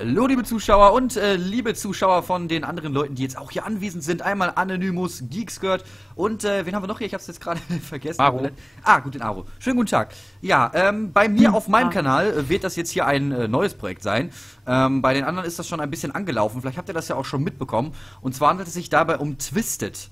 Hallo liebe Zuschauer und äh, liebe Zuschauer von den anderen Leuten, die jetzt auch hier anwesend sind. Einmal Anonymous, Geekskirt und äh, wen haben wir noch hier? Ich habe es jetzt gerade vergessen. Aro. Ah, gut, den Aro. Schönen guten Tag. Ja, ähm, bei mir auf meinem Kanal äh, wird das jetzt hier ein äh, neues Projekt sein. Ähm, bei den anderen ist das schon ein bisschen angelaufen. Vielleicht habt ihr das ja auch schon mitbekommen. Und zwar handelt es sich dabei um Twisted.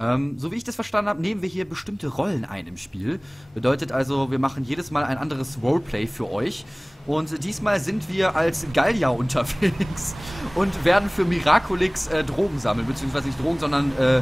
Ähm, so wie ich das verstanden habe, nehmen wir hier bestimmte Rollen ein im Spiel. Bedeutet also, wir machen jedes Mal ein anderes Roleplay für euch. Und diesmal sind wir als Gallier unterwegs und werden für Miraculix äh, Drogen sammeln. Beziehungsweise nicht Drogen, sondern, äh,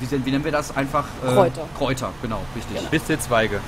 wie, wie nennen wir das? Einfach äh, Kräuter. Kräuter, genau, richtig. Bis Zweige.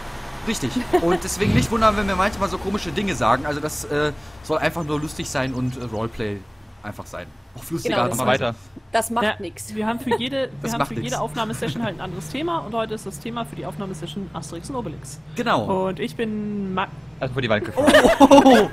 Richtig. Und deswegen nicht wundern, wenn wir manchmal so komische Dinge sagen. Also das äh, soll einfach nur lustig sein und äh, Roleplay einfach sein. Auf lustige Genau, Art das und Weise. Das macht Ja, nichts. Wir haben für jede, wir haben für nix. jede Aufnahmesession halt ein anderes Thema und heute ist das Thema für die Aufnahmesession Asterix und Obelix. Genau. Und ich bin Ma Also vor die Wand gefahren. Oh,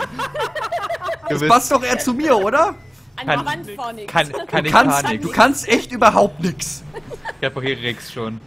das Gewiss. passt doch eher zu mir, oder? An Kann- der Wand vor nichts. Kann, kann Du ich kannst, du nichts. kannst echt überhaupt nix. Ich repariere Rex schon.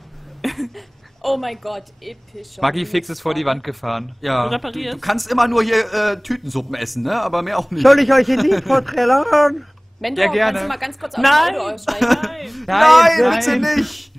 Oh mein Gott, episch. Magifix ist vor die Wand gefahren. Ja. Du Du, reparierst? du kannst immer nur hier äh, Tütensuppen essen, ne? Aber mehr auch nicht. Soll ich euch ein Lied vorträllern? Mentor, Ja, gerne. kannst du mal ganz kurz auf Nein! Auto aussteigen? Nein! Nein, bitte nicht!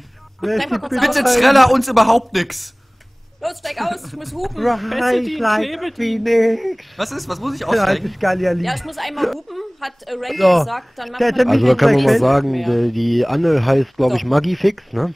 Die Bitte treller uns überhaupt nix. Los, steig aus, ich muss hupen. Rise like. Phoenix. Was ist? Was muss ich aussteigen? Ja, ich muss einmal hupen, hat äh, Randy So. gesagt, dann macht man... Also da kann man mal sagen, die, die Anne heißt glaube ich So. Magifix, ne?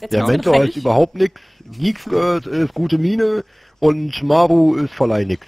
Jetzt Der Mentor heißt überhaupt nix. Geekskirt ist gute Mine und Maru ist Verleih nix.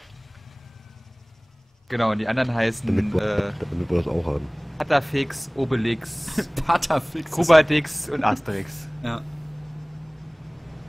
Genau, und die anderen heißen Damit, wir, äh, damit wir das auch haben. Patafix, Obelix, Patafix. Krubadix und Asterix. Ja.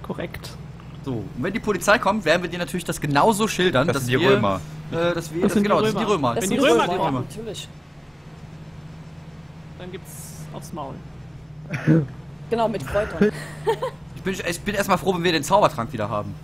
Korrekt. So, und wenn die Polizei kommt, werden wir dir natürlich das genauso schildern, Das dass sind die wir, Römer. Äh, dass wir, Das sind die genau, das sind die Römer. Römer. Das Wenn sind die Römer Römer, kommen. Natürlich. Dann gibt's aufs Maul. Genau, mit Kräutern. Ich bin, ich bin erstmal froh, wenn wir den Zaubertrank wieder haben.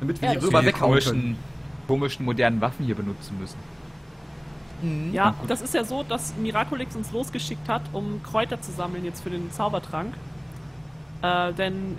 Damit wir Ja, die das Römer Die weghauen können. komischen, komischen modernen Waffen hier benutzen müssen. Mhm. Ja, das ist ja so, dass Miraculix uns losgeschickt hat, um Kräuter zu sammeln jetzt für den Zaubertrank. Äh, denn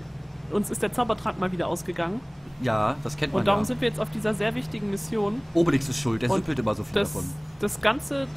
uns ist der Zaubertrank mal wieder ausgegangen. Ja, das kennt man Und darum ja. sind wir jetzt auf dieser sehr wichtigen Mission. Obelix ist schuld, der Und süppelt immer so viel Das, davon. das Ganze.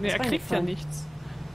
Ne, er kriegt ja nichts.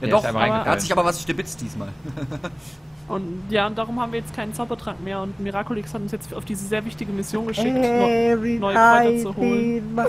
Ja, Der doch, aber- er hat sich aber was stibitzt diesmal. Und ja, und darum haben wir jetzt keinen Zaubertrank mehr. Und Miraculix hat uns jetzt auf diese sehr wichtige Mission geschickt. No Every neue Kräuter zu holen.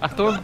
Achtung!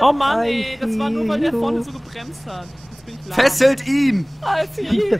oh Mann, ey, das war nur, weil der vorne so gebremst hat. Jetzt bin ich lahm. Fesselt ihn! I feel you.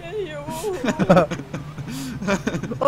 Oh,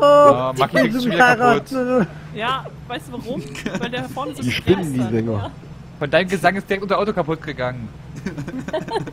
Oh, ist ich schon wieder kaputt. Ja, weißt du warum? Weil der vorne so Die spinnen, die. Sänger. Von deinem Gesang ist direkt unser Auto kaputt gegangen.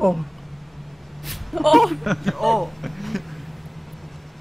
Oh, Oh, Oh.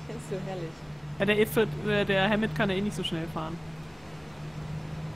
das ist so herrlich. Ja, der, Ifrit, äh, der Hammett kann ja eh nicht so schnell fahren.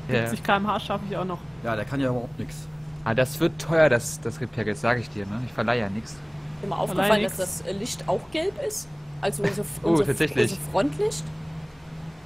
Ja. 70 km/h schaffe ich auch noch. Ja, der kann ja überhaupt nichts. Ah, das wird teuer, das, das Repair, jetzt sage ich dir, ne? Ich verleihe ja nichts. Immer aufgefallen, dass das Licht auch gelb ist? Also unser, Oh, unser, tatsächlich. unser Frontlicht?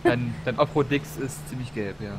Dein, dein Offroad-Dix ist ziemlich gelb, ja.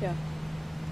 Ja.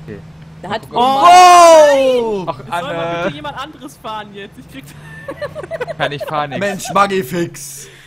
Okay. Da hat Oh! Ach, Soll mal bitte Anne, jemand anderes fahren jetzt? Ich krieg. kann ich fahren nix. Mensch, Magifix!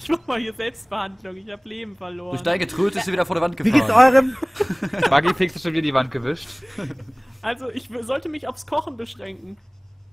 Ich mach mal hier Selbstbehandlung. Ich hab Leben verloren. Durch deine Getröte ist sie wieder vor der Wand wie geht's gefahren. eurem? Magifix hat schon wieder die Wand gewischt. Also, ich sollte mich aufs Kochen beschränken.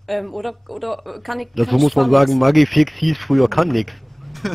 ähm, oder, oder äh, kann ich. Dazu kann muss man sagen, Magifix hieß früher kann nix.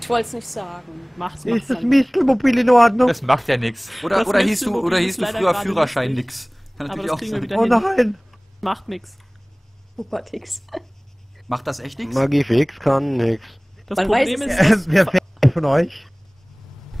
Ich wollte es nicht sagen. Macht's, macht's Ist das. Mistelmobil in Ordnung? Das macht ja nichts. Oder, Das oder hieß du, oder hieß du früher Führerschein nix? Kann Aber natürlich das auch kriegen wir sein. wieder Oh nein. Macht nix. Hubertix. Macht das echt nichts? Magifix kann nix. Das Man Problem ist, wer fährt von euch?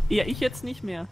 ja, ich jetzt nicht mehr.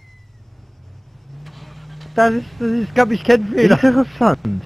Das ist, das ist glaube ich, kein Fehler. Interessant.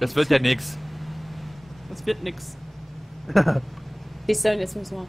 Das wird ja nix. Das wird nix. Siehst du, jetzt müssen wir.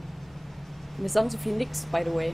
Wir sagen so viel nix, by the way.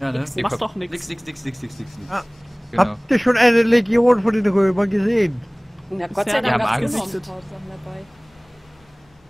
Ja, ne? Macht komm. doch nix. Nix, nix, nix, nix, nix, nix, nix. Genau. Habt ihr schon eine Legion von den Römern gesehen? Na, Gott sei Dank haben gab's paar Sachen dabei.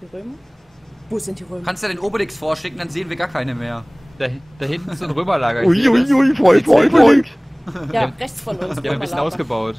Die Römer? Wo sind die Römer? Kannst du ja den Obelix vorschicken, dann sehen wir gar keine mehr. Da, da hinten ist so ein Römerlager. ich Ui, sehe ui, das. ui, voll, voll, voll. ja, haben- rechts von uns. Die haben ein bisschen Römerlager. ausgebaut.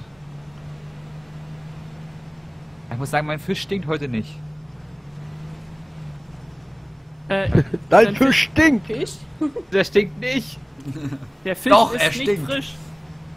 Ich muss sagen, mein Fisch stinkt heute nicht. Äh, Dein Fisch stinkt! Fisch? Der stinkt nicht. der Fisch Doch, ist er nicht stinkt. frisch.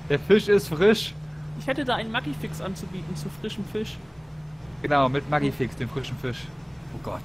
Der Fisch ist frisch. Ich hätte da einen Maggi-Fix anzubieten zu frischem Fisch. Genau, mit Magifix, dem frischen Fisch. Oh Gott.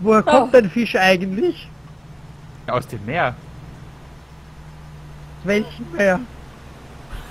Woher kommt denn Fisch eigentlich? Ja, aus dem Meer. Welchen Meer?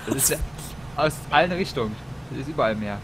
Das ist ja aus allen Richtungen. Das ist überall Meer.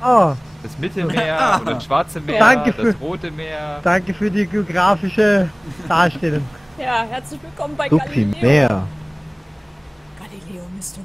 Ah, Das Mittelmeer oder das Schwarze Meer, Danke das für- Rote Meer. danke für die geografische Darstellung. Ja, herzlich willkommen bei So Galileo. mehr. Galileo Mystery.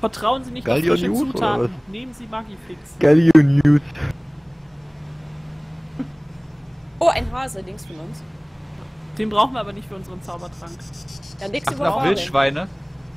Vertrauen Sie nicht Gallion auf frische News, Zutaten. Nehmen Sie Maggi-Fix. Galileo News. Oh, ein Hase links von uns. Den brauchen wir aber nicht für unseren Zaubertrank. Ja, nächste Ach, Woche. Wildschweine.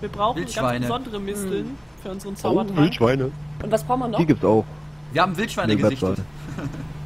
Wir brauchen Wildschweine. ganz besondere Misteln für unseren Oh, Zaubertrank. Wildschweine. Und was brauchen wir noch? Die gibt's auch. Wir haben Wildschweine Eine gesichtet.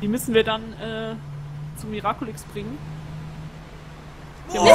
Die müssen wir dann äh, zum Miraculix bringen. Wir Oh,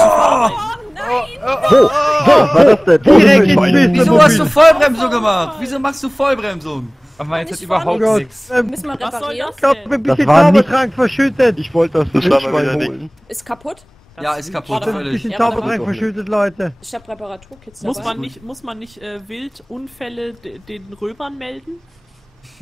nein! Wo? Wo? war das denn? Direkt ins Wildschweine. Bild. Wieso hast du Vollbremsung gemacht? Wieso machst du Vollbremsung? Aber jetzt hat überhaupt Oh Gott, nichts. ähm, Müssen wir Was reparieren? das ich glaube, denn? ein bisschen war nicht- Zaubertrank verschüttet. Ich wollte das Das Wildschwein holen. Ist kaputt? Das Ja, ist kaputt, Warte mal. Ein bisschen Ja, Zaubertrank verschüttet, Leute. Ich habe Reparaturkits Muss dabei. man nicht, muss man nicht äh, Wildunfälle de- den Römern melden?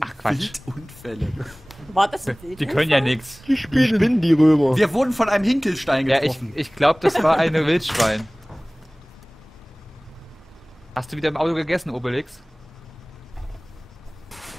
Ach Quatsch. Wildunfälle. War das ein Wild? Die können ja nichts. Die Spinnen. spinnen die Römer. Wir wurden von einem Hinkelstein Ja, ich, getroffen. ich glaube, das war eine Wildschwein. Hast du wieder im Auto gegessen, Obelix?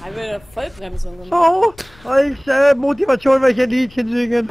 Haben wir Vollbremsung gemacht. So, als äh, Motivation ich ein Liedchen singen.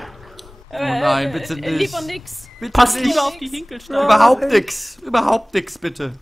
Oh nein, bitte nicht. Lieber nix. Bitte Passt nicht. lieber auf die Hinkelsteine. Überhaupt nix. Überhaupt nix, bitte.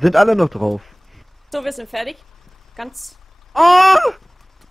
Sind alle noch drauf? So, wir sind fertig. Ganz. Ah,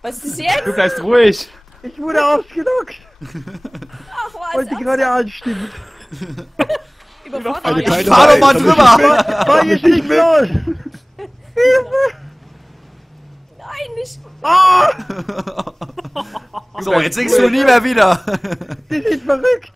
Was ist jetzt? Du bleibst ruhig. ich wurde ausgenockt, Ach, weil was? die gerade anstimmt. Überfordert. Fahr doch mal drüber. Fahr jetzt nicht los. Nein, nicht. Ah, So, jetzt singst du nie mehr wieder. die sind verrückt.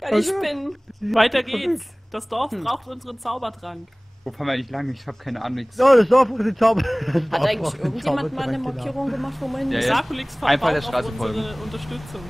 Kann ich spinnen. Weiter geht's. Das Dorf braucht unseren Zaubertrank. Wo fahren wir eigentlich lang? Ich habe keine Ahnung. Nichts. So, das Dorf ist die Zauber. Hat eigentlich irgendjemand mal eine Markierung gemacht, wo man Ja, hin ja. Miraculix Einfach der Straße unsere Unterstützung.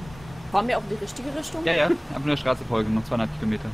Fahren wir auch in die richtige Richtung? Ja, ja. Einfach nur Straße folgen, noch zweieinhalb Kilometer.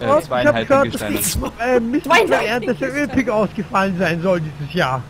Oh, Äh, ich hab zweieinhalb gehört, dass äh, Mistbeernte Zweieinhalb sehr üppig ausgefallen sein soll dieses Jahr.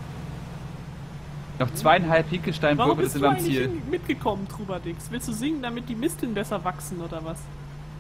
Noch zweieinhalb Hinkelstein Warum Probe, das bist sind du am eigentlich Ziel. mitgekommen, Trubadix? Willst du singen, damit die Misteln besser wachsen oder was?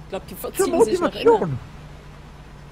Ich glaube, die Zur verziehen sich noch immer. Motivation.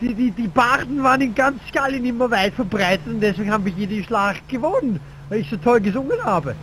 Die, die, die Barden waren in ganz Gallien immer weit verbreitet und deswegen haben wir jede Schlacht gewonnen, weil ich so toll gesungen habe.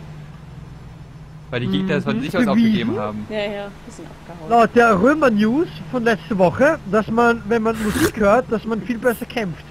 Weil die Gegner es von sich aus aufgegeben haben. Ja, ja, die sind abgehauen. Laut der Römer News von letzter Woche, dass man, wenn man Musik hört, dass man viel besser kämpft.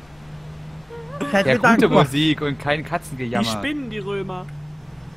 Seid Ja, gute dankbar. Musik und kein Die Katzengejammer. spinnen, die Römer.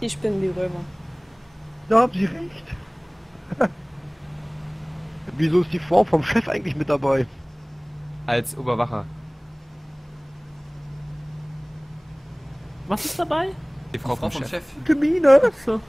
Die spinnen die Römer. Da haben Sie recht. Wieso ist die Frau vom Chef eigentlich mit dabei? Als Oberwacher. Was ist dabei? Die Frau, Frau vom, vom Chef. Chef. Termine, So.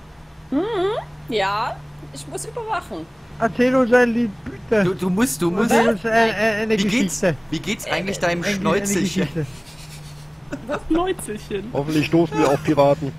Ja, ich muss überwachen. erzähl uns ein Lied, bitte. Du, du musst, du musst. Erzähl uns äh, äh, eine Wie geht's, Geschichte. wie geht's eigentlich deinem Eine- eine Schnäuzelchen? Geschichte. Neuzelchen. Hoffentlich stoßen wir auf Piraten.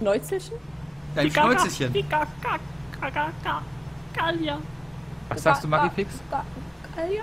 Neuzelchen? Dein Schnäuzelchen. Gallia. Was sagst du, Magifix? Ga- Gallia?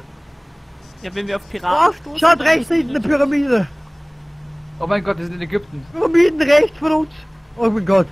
Ja, wenn wir auf Oh, Piraten stoßen... schaut rechts hinten eine Pyramide. Oh mein Gott, wir sind in Ägypten. Pyramiden rechts von uns. Oh mein Gott.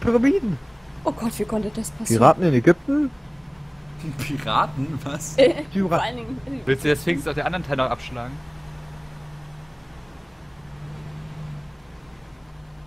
Pyramiden. Oh Gott, wie konnte das passieren? Piraten in Ägypten? Piraten? Was? Äh, vor allen Dingen... äh, Willst du der Sphinx auf der anderen Teil noch abschlagen?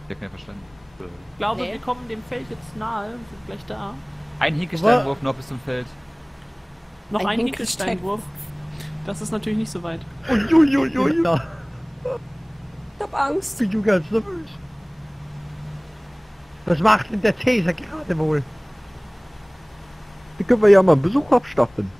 Ich hab keinen verstanden. Ich glaube, Nee. wir kommen dem Feld jetzt nahe. Wir sind gleich da. Ein Hinkelsteinwurf noch bis zum Feld. Noch Ein ein, Hinkelstein. Hinkelsteinwurf. Das ist natürlich nicht so weit. Uiuiui. Da Ich hab Angst. bin du ganz nervös. Was macht denn der Cäsar gerade wohl? Da können wir ja mal einen Besuch abstatten.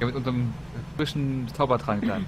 Ja, mit unserem frischen Zaubertrank dann.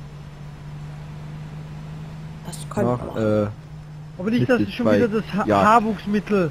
Das können wir Nach, machen. äh, Aber nicht, dass du schon wieder das ha Ja. Haarwuchsmittel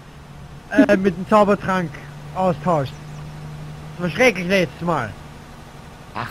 äh, mit dem Zaubertrank austauscht. Das war schrecklich letztes Mal. Ach,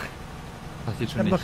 passiert schon Aber nicht.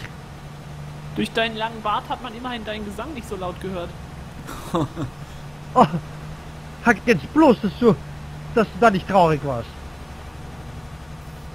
Durch deinen langen Bart hat man immerhin deinen Gesang nicht so laut gehört. oh, Sag jetzt bloß, dass du, dass du da nicht traurig warst.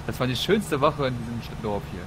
Das war die schönste Woche in diesem Dorf hier.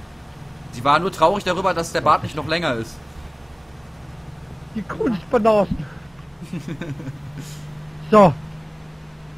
Sie war nur traurig darüber, dass der Bart nicht noch länger ist. Die Kunstbanasen. so,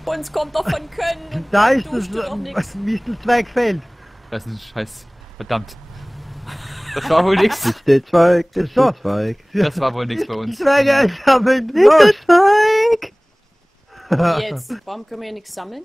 Uns kommt doch von Können. und da ist das tut doch nix. ähm, Mistelzweigfeld. Das ist ein Scheiß. Verdammt. Das war wohl nix. Mistelzweig, So. Mistelzweig. Das war wohl nix bei uns. Zweige einsammeln. Los. Mistelzweig! Jetzt, warum können wir hier nichts sammeln?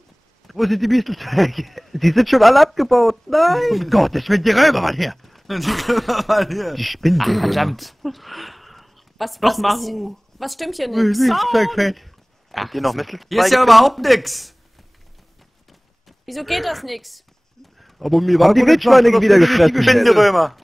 Wo sind die Mistelzweige? Die sind schon alle abgebaut. Nein! Um Gottes Willen, die Römer waren hier. Die Spinnen. Ach, verdammt. Was, Doch, was, ist, Maru. was stimmt hier nicht? Mistelzweigfeld. Ach, Hier noch Mistelzweige. Hier ist ja überhaupt nix. Wieso geht das nix? Aber mir waren die Wildschweine wieder doch die gefressen. Spinne. Spindelrömer.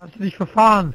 Hast du dich verfahren?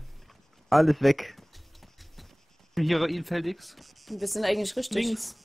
Alles weg. Hier Infeldix. Wir sind eigentlich richtig. Links.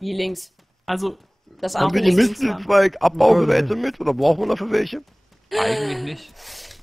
Wie links? Also, Das Haben andere wir die links. Mistelzweig-Abbaugeräte mit oder brauchen wir dafür welche? Eigentlich nicht.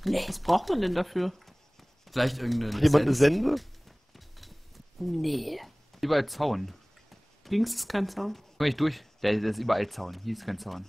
Nee. was braucht man denn dafür? Vielleicht irgendeine Hat jemand eine. Sense? Nee. Überall Zaun. Links ist kein Zaun. Komm ich durch? Der, der ist überall Zaun. Hier ist kein Zaun.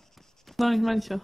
Nein, ich manche.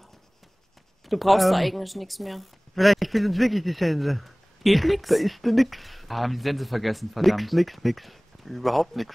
Du brauchst Ähm. da eigentlich nichts mehr. Vielleicht fehlt uns wirklich die Sense. Geht nix? Da ist nix. Ah, haben die Sense vergessen, Nix, verdammt. nix, nix. Überhaupt nichts.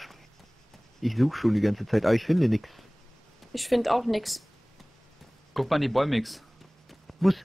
Ich suche schon die ganze Zeit, aber ich finde nix. Ich finde auch nix. Guck mal in die Bäumix. Muss,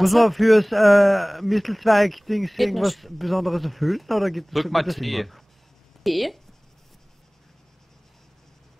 muss man fürs äh, Mistelzweig-Dings irgendwas Besonderes erfüllen? Oder gibt es Drück mal T. Okay.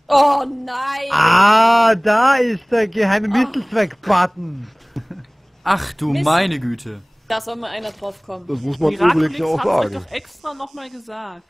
Oh nein! Ah, da ist der geheime Mistelzweig-Button. Ach du Mist. meine Güte. Da soll mal einer drauf kommen. Das muss man Miraculix Obelix ja auch sagen. doch extra nochmal gesagt.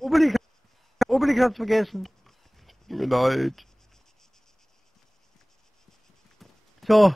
Obelix, Obelix hat's vergessen. Tut Mir leid. So,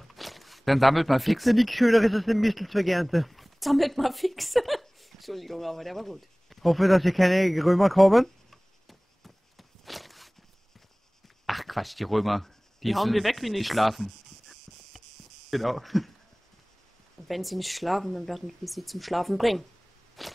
Dann sammelt mal fix. ja nichts Schöneres als eine Mistelzweig-Ernte. Sammelt mal fix. Entschuldigung, aber der war gut. Hoffe, dass hier keine Römer kommen. Ach Quatsch, die Römer. Die hauen sind- wir weg wie Die nix. schlafen. Genau. Wenn sie nicht schlafen, dann werden wir sie zum Schlafen bringen.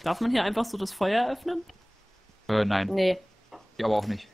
Darf man hier einfach so das Feuer öffnen? Äh, nein. Nee. Die aber auch nicht.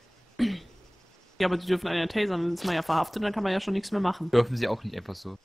Ja, aber die dürfen einen ja tasern, dann ist man ja verhaftet, dann kann man ja schon nichts mehr machen. Dürfen sie auch nicht einfach so.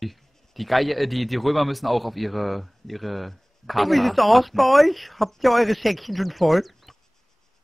Die, die, Geige, äh, die, die Römer müssen auch auf ihre, ihre Karte Wie sieht's aus bei euch? Habt ihr eure Säckchen schon voll?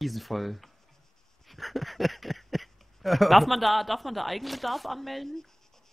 Riesenvoll. Darf man da, darf man da Eigenbedarf anmelden?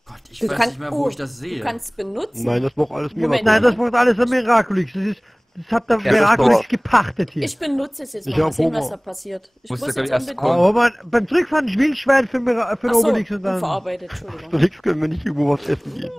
Gott, ich Du weiß kannst, nicht mehr, wo oh, ich das sehe. Du kannst benutzen. Nein, das braucht alles Moment. Nein, das macht alles Miraculix. Das ist, das hat der Ja, Miraculix braucht- gepachtet hier. Ich benutze es jetzt Ich mal. Mal sehen, was da passiert. Ich muss glaub jetzt erst unbedingt... kommen. Aber man, beim Zurückfahren ein Wildschwein für, Mira für so, Obelix und dann. unverarbeitet, Entschuldigung. Obelix können wir nicht irgendwo was essen gehen.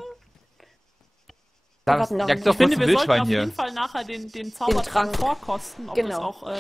Warten noch. sag Ich doch Ich finde, wir sollten Wildschwein auf hier. jeden Fall nachher den, den Zaubertrank Trank. vorkosten, ob Genau. das auch äh,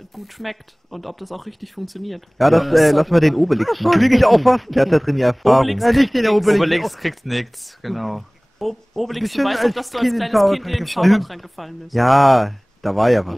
äh, gut schmeckt und ob das auch richtig funktioniert. Ja, das, Ja, äh, so. lassen wir den Obelix Ach so, machen. wirklich aufpassen. Der hat da drin die Erfahrung. Obelix- Nein, nicht den Obelix. Obelix kriegt nichts, genau. Ob Obelix, Bisschen du weißt doch, als dass du als Kind in kleines Kind in den. Zaubertrank gefallen bist. Ja, da war ja was.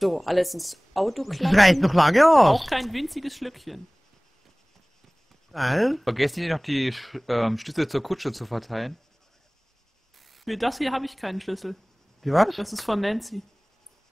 So, alles ins Auto Das reicht klatschen. noch lange aus. Auch kein winziges Schlückchen. Nein. Vergesst nicht noch die ähm, Schlüssel zur Kutsche zu verteilen. Für das hier habe ich keinen Schlüssel. Wie was? Das ist von Nancy.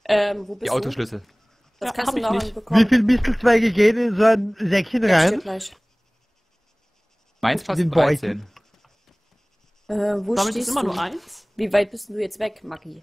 Ähm, wo bist Die du? Autoschlüssel. Das Ja, kannst du ich nachher nicht. bekommen. Wie viel Mistelzweige gehen in so ein Säckchen dir rein? gleich. Meins passt Den 13. Äh, wo Damit ist immer du? nur eins. Wie weit bist du jetzt weg, Maggi?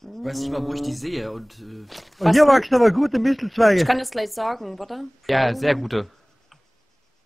Ich weiß nicht mal, wo ich die sehe. Und äh, Und hier wachsen aber gute Mistelzweige. Ich kann das gleich sagen, warte. Ja, sehr gute.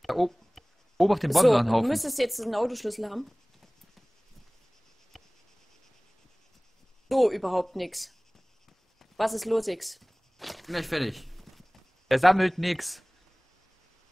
Da oben, oben auf dem So, du Bonbonhaufen. müsstest jetzt einen Autoschlüssel haben. So, überhaupt nix. Was ist los, X? bin gleich fertig. Er sammelt nix.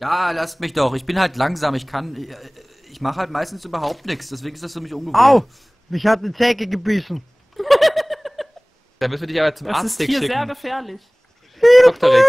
Ja, lasst mich doch. Ich bin halt langsam. Ich kann. Ich, ich mache halt meistens überhaupt nichts. Deswegen ist das für mich ungewohnt. Au! Mich hat eine Zecke gebissen. Da müssen wir dich aber zum Das ist Arztstick hier sehr schicken. gefährlich. Dr. Rex.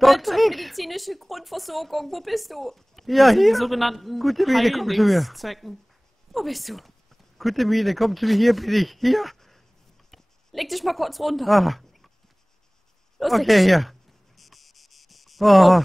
X. medizinische Grundversorgung, wo bist du? Ja, Die hier. sogenannten Gute Miene, komm zu mir. Wo bist du? Gute Mine, komm zu mir. Hier bin ich. Hier. Leg dich mal kurz runter. Ah, Los, okay, hier. Oh,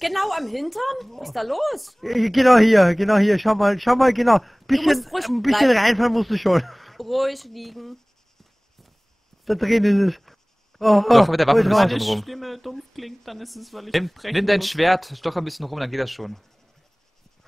Genau am Hintern? Was ist da los? Äh, Genau hier, genau hier. Schau mal, schau mal genau. Bisschen, ein bisschen bleiben. reinfahren musst du schon. Ruhig liegen. Da drin ist es. Oh, Doch, mit der Waffe voll ein drauf. bisschen Wenn die rum. Stimme dumpf klingt, dann ist es, weil ich Nimm, nimm dein muss. Schwert, stoch ein bisschen rum, dann geht das schon.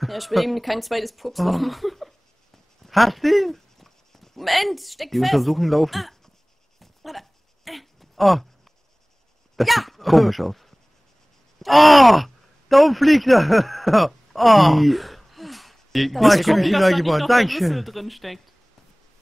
Ja, ich will ihm kein zweites Pups Oh. machen. Hast du ihn? Moment, steck Die fest. Untersuchungen laufen. Warte. Oh, Das sieht komisch aus. oh, da oben fliegt er. Oh, Die, Die, Da Oh, ist ich bin die da neu nicht geboren. noch der Dankeschön. Rüssel drin steckt.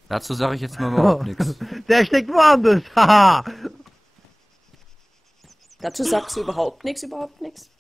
Dazu sage ich jetzt mal überhaupt nichts. der steckt woanders. Haha. Dazu sagst du überhaupt nichts, überhaupt nichts.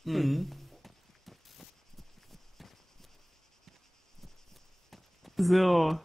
So.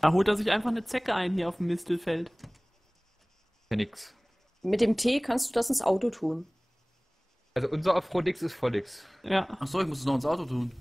Da holt er sich einfach eine Zecke ein hier auf dem Mistelfeld. ja nix. Mit dem Tee kannst du das ins Auto tun. Also unser Afrodix ist Vollix. Ja. Achso, ich muss es noch ins Auto tun.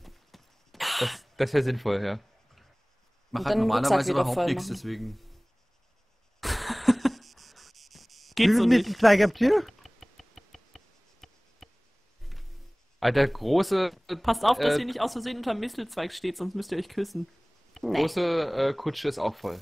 Das, das wäre sinnvoll, ja. Mach Und halt normalerweise überhaupt nichts, deswegen. Geht Wie so nicht. Mittelzweig habt ihr? Alter, große, Passt auf, dass Äh, ihr nicht aus Versehen unter dem Mistelzweig steht, sonst müsst ihr euch küssen. Große äh, Kutsche ist auch voll.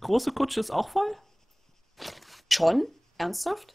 Große Kutsche ist auch voll? Schon? Ernsthaft?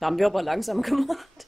Da haben wir aber langsam gemacht.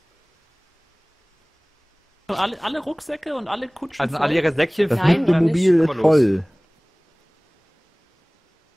Alle, alle Rucksäcke und alle Kutschen Also voll? alle ihre Säckchen das Nein. Mobil ist voll.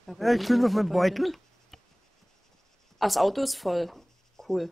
Ja, ich will noch meinen Beutel. Ah, Das Auto ist voll. Cool.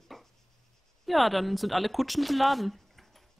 Ja, dann sind alle Kutschen beladen.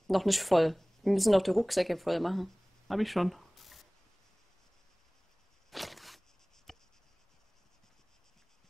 Noch nicht voll. Wir müssen noch die Rucksäcke voll machen. Hab ich schon.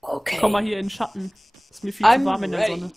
Okay. Komm mal hier in den Schatten. Ist mir viel I'm zu warm in der ready. Sonne.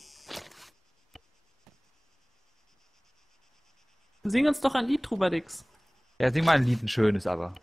Sing uns doch ein Lied, Trubadix. Ja, sing mal ein Lied, ein schönes aber.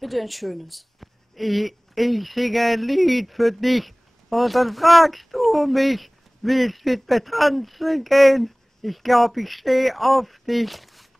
Bitte ein schönes. Ich, ich singe ein Lied für dich und dann fragst du mich, willst mit mir tanzen gehen? Ich glaub, ich stehe auf dich.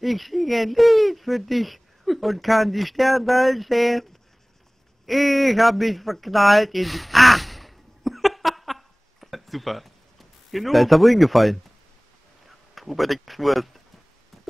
Ich singe ein Lied für dich und kann die Sterne sehen. Ich hab mich verknallt in die... Ah! Super. Genug. Da ist er wohin gefallen. Trubadix-Wurst.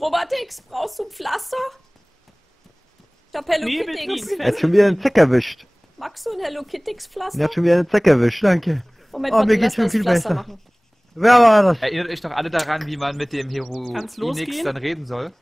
Robatix, brauchst du ein Pflaster? Ich hab Hello Nee, nicht. Er hat schon wieder einen Zeck erwischt. Magst du ein Hello Kittix Er Pflaster? hat schon wieder einen Zeck erwischt. Danke. Moment, Oh, mir geht's schon viel Pflaster besser. machen. Wer war das? Erinnert euch doch alle daran, wie man mit dem Heroinix losgehen? dann reden soll.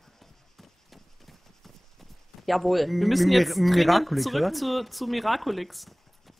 Jawohl. Wir müssen jetzt Miraculix, zurück oder? zu, zu Miraculix.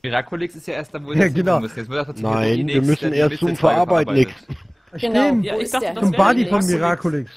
Miraculix ist ja erst dann, wo wir Ja, jetzt genau. Jetzt doch zum Nein, wir müssen erst zum Verarbeiten. Genau. Stimmt. Ja, ich dachte, das Zum wäre Body die von Miraculix.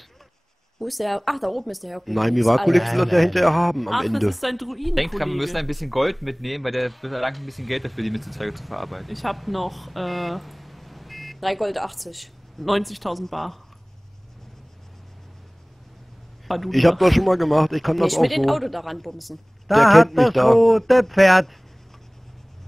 Wo ist der? Ach, da oben ist der Herkules. Nein, Miraculix wird er hinterher haben am Ach, Ende. das ist ein Druiden. Denkt dran, wir müssen ein bisschen Gold mitnehmen, weil der verlangt ein bisschen Geld dafür, die Mistelzweige zu verarbeiten. Ich habe noch äh, 3 Gold 80. 90.000 Bar. Badula. Ich hab das schon mal gemacht, ich kann das Nicht auch mit dem so. Auto daran bumsen. Da Der hat kennt mich das da. rote Pferd.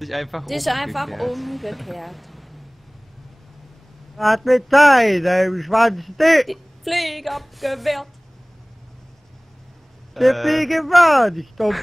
Dich einfach Dich einfach umgekehrt. umgekehrt. Hat mit seinem Schwanz die, Die Pflege abgewehrt. der Biege war nicht dumm.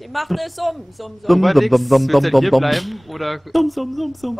Die macht es um. Summ, Dumm. summ. Oberdix, Dum, dum, dum, willst du dum, hier dum. bleiben oder Summ, summ, summ, summ.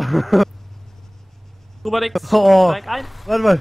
Rubadix, Oh. steig ein. Warte mal.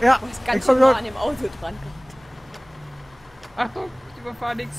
Ja, hast ich ganz komm schön nah schon. an dem Auto dran. Achtung, ich überfahr nix.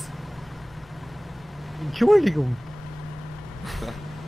Entschuldigung.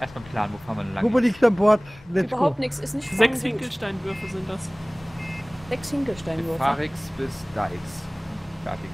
Erstmal Plan, wo fahren wir denn lang? Liegt an Bord. Let's. Überhaupt nichts ist nicht Sechs. Hinkelsteinwürfe sind das. Sechs Hinkelsteinwürfe. Farix bis Daix. Datix.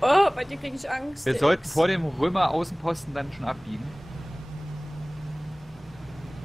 Oh, bei dir kriege ich Angst. Wir X. sollten vor dem Römer Außenposten dann schon abbiegen.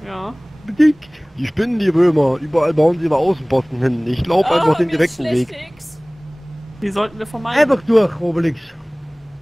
Ja. Bedingt. Die spinnen die Römer, überall bauen sie ihre Außenposten hin. Ich glaub oh, einfach den direkten Weg. X. Die sollten wir vermeiden. Einfach durch, Obelix.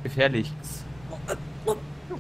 Gefährlich.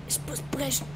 Ich muss brechen.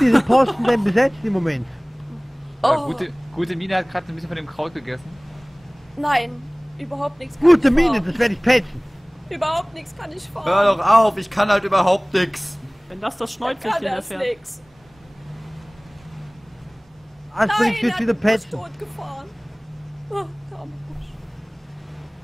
Diese Posten werden besetzt im Moment. Ja, Oh, gute, gute Mine hat gerade ein bisschen von dem Kraut gegessen. nein. Überhaupt nichts kann Gute ich Mine, fahren. das werde ich petzen. Überhaupt nichts kann ich fahren. Hör doch auf, ich kann halt überhaupt nix. Wenn das das Ich das erfährt. nix. Asterix Nein, wird er wieder petzen. tot gefahren. Oh, der arme Busch.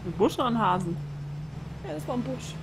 Ein Busch oder ein Hasen? Ja, das war ein Busch.